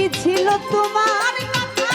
কি ছিল তোমার কথা।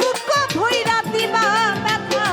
দুঃখ ধৈরা দিবা ব্যথা।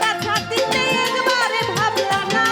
ব্যথা দিতে একবারে ভাবলা না।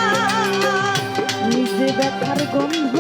নিজে ব্যথার গন্ধ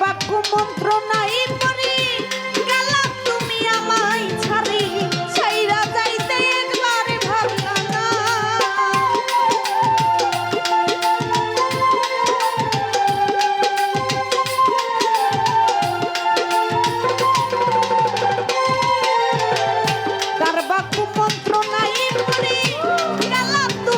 বাক্য মন্ত্র নাই পরে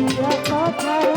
প্রিয় কথা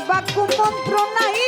সর্বাকুমন্ত্র নাই